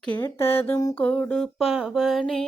கேட்டதும் கொடுப்பவனே.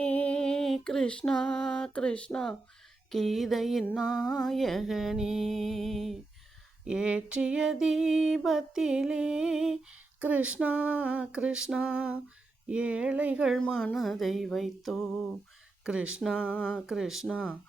கிருஷ்ணா கிருஷ்ணா கீதையின் நாயகனே. ஏற்றிய தீபத்திலே கிருஷ்ணா கிருஷ்ணா ஏழைகள் மனதை வைத்தோ. கிருஷ்ணா கிருஷ்ணா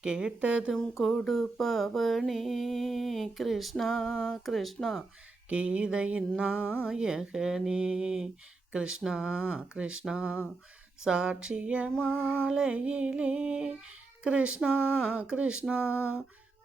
கேட்டதும் கொடுப்பவனே. கிருஷ்ணா கிருஷ்ணா கீதையின் நாயகனே. கிருஷ்ணா கிருஷ்ணா சாட்சிய மாலையிலே. கிருஷ்ணா கிருஷ்ணா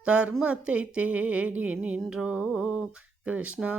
தர்மத்தை தேடி நின்றோம் கிருஷ்ணா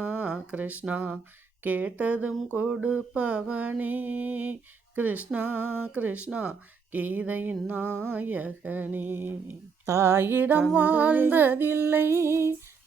கிருஷ்ணா கேட்டதும் கொடுப்பவனே. கிருஷ்ணா கிருஷ்ணா கீதையின் நாயகனே. தாயிடம் வாழ்ந்ததில்லை.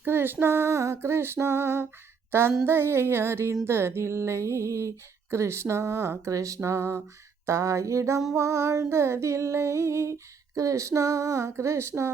கிருஷ்ணா கிருஷ்ணா தந்தையை அறிந்ததில்லை. கிருஷ்ணா கிருஷ்ணா தாயிடம் வாழ்ந்ததில்லை. கிருஷ்ணா கிருஷ்ணா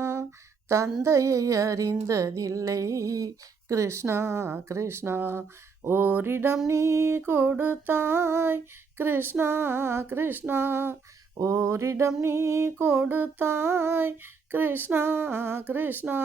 தந்தையை அறிந்ததில்லை. கிருஷ்ணா கிருஷ்ணா ஓரிடம் நீ கொடுத்தாய். கிருஷ்ணா கிருஷ்ணா ஓரிடம் நீ கொடுத்தாய். கிருஷ்ணா கிருஷ்ணா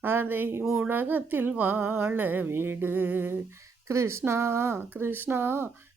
அதை உலகத்தில் வாழ வீடு. கிருஷ்ணா கிருஷ்ணா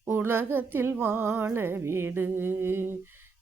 உலகத்தில் வாழ வீடு.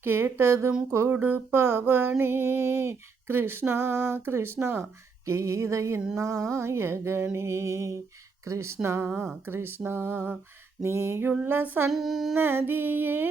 கேட்டதும் கொடுப்பவனே கிருஷ்ணா கிருஷ்ணா கீதையின் நாயகனே கிருஷ்ணா கிருஷ்ணா நீயுள்ள சன்னதியே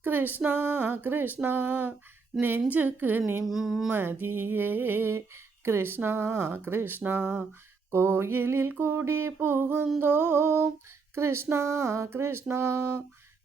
கிருஷ்ணா கிருஷ்ணா நெஞ்சுக்கு நிம்மதியே கிருஷ்ணா கிருஷ்ணா கோயிலில் குடி புகுந்தோம் கிருஷ்ணா கிருஷ்ணா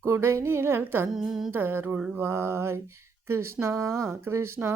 குடைநிழல் தந்தருள்வாய். கிருஷ்ணா கிருஷ்ணா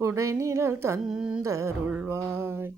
குடைநிழல் தந்தருள்வாய்.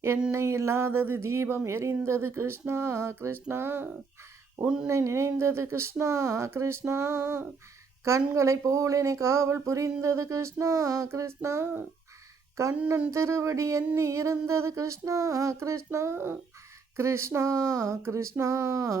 எண்ணெய் இல்லாதது தீபம் எரிந்தது கிருஷ்ணா கிருஷ்ணா. உன்னை நினைந்தது கிருஷ்ணா கிருஷ்ணா. கண்களை போல் என்னை காவல் புரிந்தது கிருஷ்ணா கிருஷ்ணா. கண்ணன் திருவடி எண்ணி இருந்தது கிருஷ்ணா கிருஷ்ணா. கிருஷ்ணா கிருஷ்ணா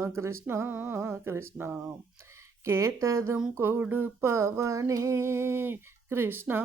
கிருஷ்ணா கிருஷ்ணா. கேட்டதும் கொடுப்பவனே கிருஷ்ணா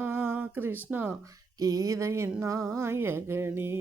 கிருஷ்ணா. கீதையின் நாயகனே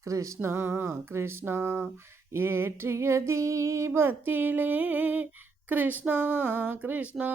கிருஷ்ணா கிருஷ்ணா. ஏற்றிய தீபத்திலே கிருஷ்ணா கிருஷ்ணா.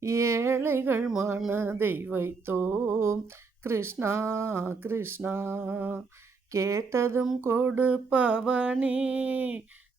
ஏழைகள் மனதை வைத்தோம் கிருஷ்ணா கிருஷ்ணா. கேட்டதும் கொடுப்பவனே.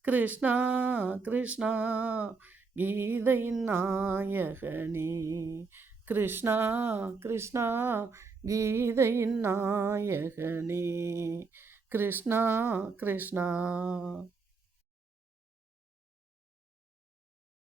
கிருஷ்ணா கிருஷ்ணா கீதையின் நாயகனே. கிருஷ்ணா கிருஷ்ணா கீதையின் நாயகனே. கிருஷ்ணா கிருஷ்ணா.